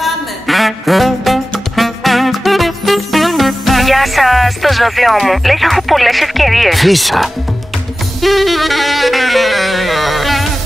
πάμε. Γεια σας, το ζώδιό μου. Λέει θα έχω πολλές ευκαιρίες. Φύσα.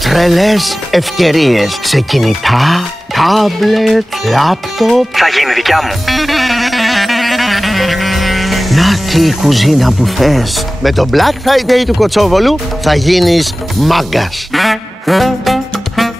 Τρελές ευκαιρίες σε κινητά, τάμπλετ, λάπτοπ. Θα γίνει δικιά μου. Να τι κουζίνα που θες. Με το Black Friday του Κοτσόβολου θα γίνεις μάγκας.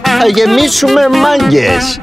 Θα γεμίσουμε μάγκες.